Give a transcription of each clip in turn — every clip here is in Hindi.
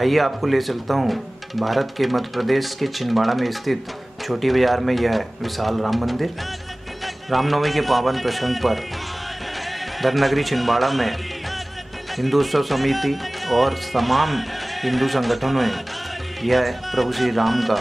आइए आपको ले चलता हूँ। भारत के मध्य प्रदेश के छिंदवाड़ा में स्थित छोटी बाज़ार में यह विशाल राम मंदिर। रामनवमी के पावन प्रसंग पर धर्मनगरी छिंदवाड़ा में हिंदू उत्सव समिति और तमाम हिंदू संगठनों ने यह प्रभु श्री राम का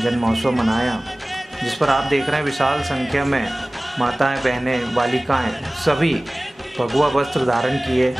जन्मोत्सव मनाया, जिस पर आप देख रहे हैं विशाल संख्या में माताएँ, बहनें, बालिकाएँ सभी भगवा वस्त्र धारण किए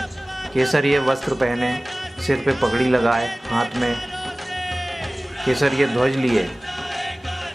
केसरिय वस्त्र पहने सिर पे पगड़ी लगाए, हाथ में केसरिय ध्वज लिए।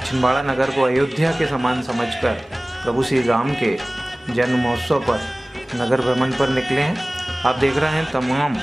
छिंदवाड़ा नगर को अयोध्या के समान समझकर प्रभु श्री राम के जन्म महोत्सव पर नगर भ्रमण पर निकले हैं। आप देख रहे हैं तमाम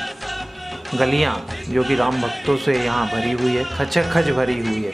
गलियाँ जो कि राम भक्तों से यहाँ भरी हुई है खच भरी हुई है।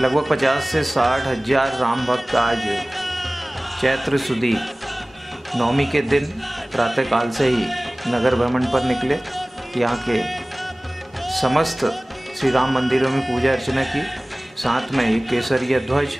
लगभग 50 से साठ हज़ार राम भक्त आज चैत्र सुदी नवमी के दिन प्रातःकाल से ही नगर भ्रमण पर निकले। यहाँ के समस्त श्री राम मंदिरों में पूजा अर्चना की, साथ में ही केसरिया ध्वज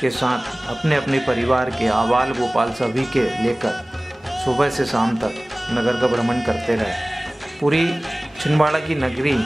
के साथ अपने अपने परिवार के आवाल गोपाल सभी के लेकर सुबह से शाम तक नगर का भ्रमण करते रहे। पूरी छिंदवाड़ा की नगरी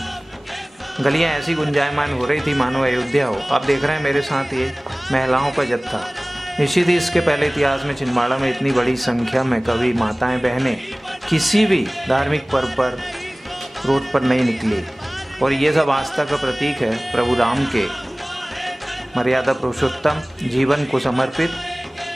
गलियाँ ऐसी गुंजायमान हो रही थी मानो अयोध्या हो। आप देख रहे हैं मेरे साथ ये महिलाओं का जत्था। निश्चित ही इसके पहले इतिहास में छिंदवाड़ा में इतनी बड़ी संख्या में कभी माताएँ, बहनें किसी भी धार्मिक पर्व पर रोड पर नहीं निकली। और ये सब आस्था का प्रतीक है प्रभु राम के। मर्यादा पुरुषोत्तम, जीवन को समर्पित,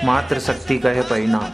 मात्र शक्ति का है परिणाम।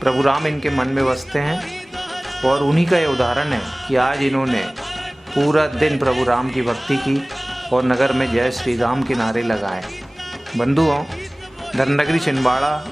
प्रभु राम इनके मन में बसते हैं और उन्हीं का ये उदाहरण है कि आज इन्होंने पूरा दिन प्रभु राम की भक्ति की और नगर में जय श्री राम के नारे लगाए। बंधुओं धर्मनगरी छिंदवाड़ा,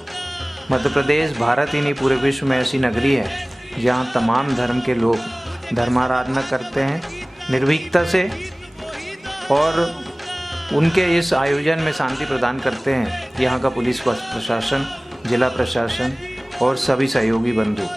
मध्य प्रदेश, भारत ही नहीं पूरे विश्व में ऐसी नगरी है जहाँ तमाम धर्म के लोग धर्माराधना करते हैं, निर्भीकता से, और उनके इस आयोजन में शांति प्रदान करते हैं। यहाँ का पुलिस प्रशासन, जिला प्रशासन और सभी सहयोगी बंधु।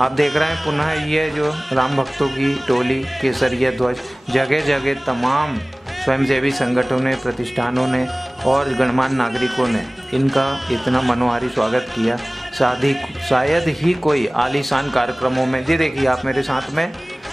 आप देख रहे हैं, पुनः ये जो राम भक्तों की टोली, केसरिया ध्वज जगह जगह तमाम स्वयंसेवी संगठनों ने, प्रतिष्ठानों ने और गणमान्य नागरिकों ने इनका इतना मनोहारी स्वागत किया। शादी, शायद ही कोई आलीशान कार्यक्रमों में। जी देखिए, आप मेरे साथ में,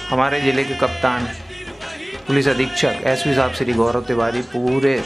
हमारे ज़िले के कप्तान, पुलिस अधीक्षक एसपी साहब श्री गौरव तिवारी पूरे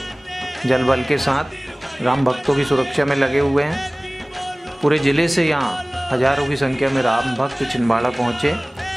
जल बल के साथ राम भक्तों की सुरक्षा में लगे हुए हैं। पूरे ज़िले से यहाँ हज़ारों की संख्या में राम भक्त छिंदवाड़ा पहुँचे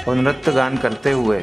और नृत्य गान करते हुए,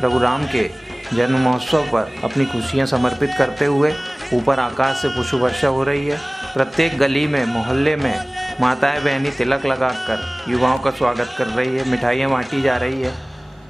प्रभु राम के जन्म महोत्सव पर अपनी खुशियाँ समर्पित करते हुए ऊपर आकाश से पुष्प वर्षा हो रही है। प्रत्येक गली में, मोहल्ले में माताएँ बहनी तिलक लगाकर युवाओं का स्वागत कर रही है, मिठाइयाँ बांटी जा रही है,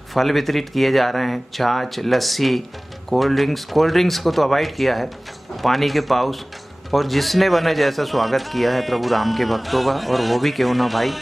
फल वितरित किए जा रहे हैं, छाछ, लस्सी, कोल्ड ड्रिंक्स कोल्ड ड्रिंक्स को तो अवॉइड किया है, पानी के पाउस और जिसने बने जैसा स्वागत किया है प्रभु राम के भक्तों का, और वो भी क्यों ना भाई।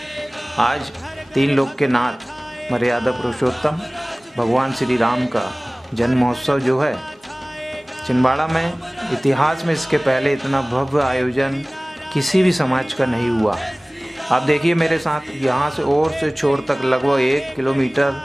आज तीन लोग के नाथ, मर्यादा पुरुषोत्तम, भगवान श्री राम का जन्म महोत्सव जो है, छिंदवाड़ा में इतिहास में इसके पहले इतना भव्य आयोजन किसी भी समाज का नहीं हुआ। आप देखिए मेरे साथ, यहाँ से और से छोर तक लगभग एक किलोमीटर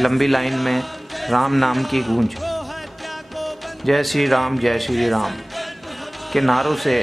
लंबी लाइन में राम नाम की गूंज। जय श्री राम, जय श्री राम। के नारों से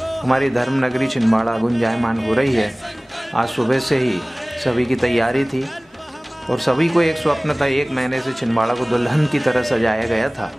हमारी धर्म नगरी छिंदवाड़ा गुंजायमान हो रही है। आज सुबह से ही सभी की तैयारी थी और सभी को एक स्वप्न था, एक महीने से छिंदवाड़ा को दुल्हन की तरह सजाया गया था।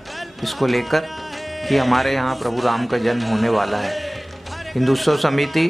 इसको लेकर कि हमारे यहाँ प्रभु राम का जन्म होने वाला है। हिंदुत्व समिति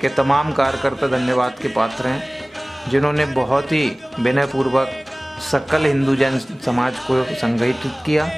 के तमाम कार्यकर्ता धन्यवाद के पात्र हैं, जिन्होंने बहुत ही विनयपूर्वक सकल हिंदू जन समाज को संगठित किया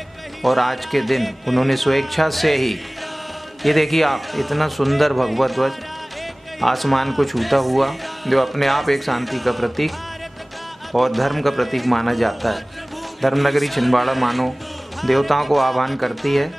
और आज के दिन उन्होंने स्वेच्छा से ही, ये देखिए आप, इतना सुंदर भगवत ध्वज आसमान को छूता हुआ, जो अपने आप एक शांति का प्रतीक और धर्म का प्रतीक माना जाता है। धर्मनगरी छिंदवाड़ा मानो देवताओं को आह्वान करती है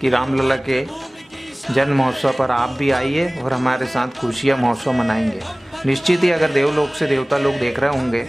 कि रामलला के जन्म महोत्सव पर आप भी आइए और हमारे साथ खुशियाँ महोत्सव मनाएँगे। निश्चित ही अगर देवलोक से देवता लोग देख रहे होंगे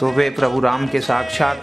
तो वे प्रभु राम के साक्षात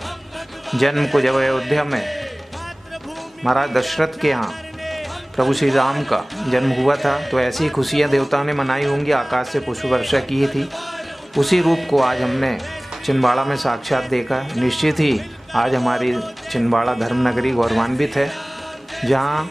जन्म को जब अयोध्या में महाराज दशरथ के यहाँ प्रभु श्री राम का जन्म हुआ था तो ऐसी खुशियाँ देवताओं ने मनाई होंगी, आकाश से पुष्प वर्षा की थी। उसी रूप को आज हमने छिंदवाड़ा में साक्षात देखा। निश्चित ही आज हमारी छिंदवाड़ा धर्म नगरी गौरवान्वित है, जहाँ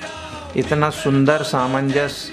इतना सुंदर, सामंजस्य,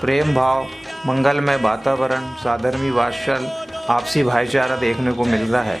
प्रेम भाव, मंगलमय वातावरण, साधर्मी वात्सल आपसी भाईचारा देखने को मिल रहा है,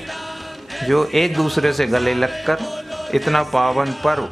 जो एक दूसरे से गले लगकर इतना पावन पर्व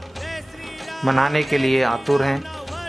मनाने के लिए आतुर हैं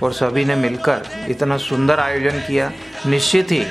और सभी ने मिलकर इतना सुंदर आयोजन किया। निश्चित ही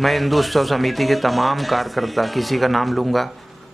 मैं हिंदू उत्सव समिति के तमाम कार्यकर्ता किसी का नाम लूँगा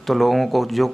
तो लोगों को जो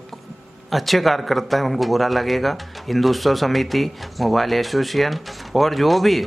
अच्छे कार्य करता है, उनको बुरा लगेगा। हिंदू उत्सव समिति, मोबाइल एसोसिएशन और जो भी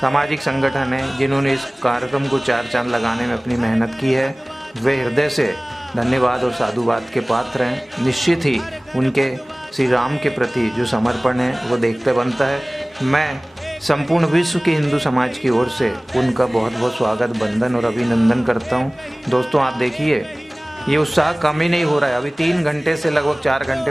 सामाजिक संगठन है, जिन्होंने इस कार्यक्रम को चार चाँद लगाने में अपनी मेहनत की है, वे हृदय से धन्यवाद और साधुवाद के पात्र हैं। निश्चित ही उनके श्री राम के प्रति जो समर्पण है, वो देखते बनता है। मैं संपूर्ण विश्व के हिंदू समाज की ओर से उनका बहुत बहुत स्वागत, बंधन और अभिनंदन करता हूँ। दोस्तों, आप देखिए ये उत्साह कम ही नहीं हो रहा है। अभी तीन घंटे से लगभग चार घंटे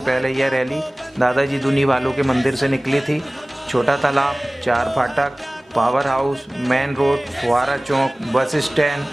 पहले यह रैली दादाजी दुनी वालों के मंदिर से निकली थी। Chhota Talab, Char Phatak power house main road Fuara Chowk bus stand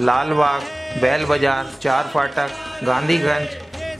लाल बाग, बैल बाज़ार, चार फाटक, गांधीगंज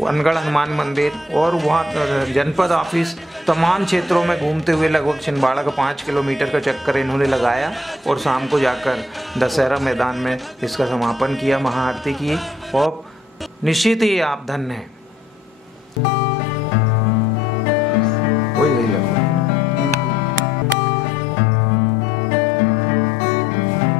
वनगढ़ हनुमान मंदिर और वहाँ जनपद ऑफ़िस, तमाम क्षेत्रों में घूमते हुए लगभग छिंदवाड़ा का पाँच किलोमीटर का चक्कर इन्होंने लगाया और शाम को जाकर दशहरा मैदान में इसका समापन किया, महाआरती की। और निश्चित ही आप धन्य हैं।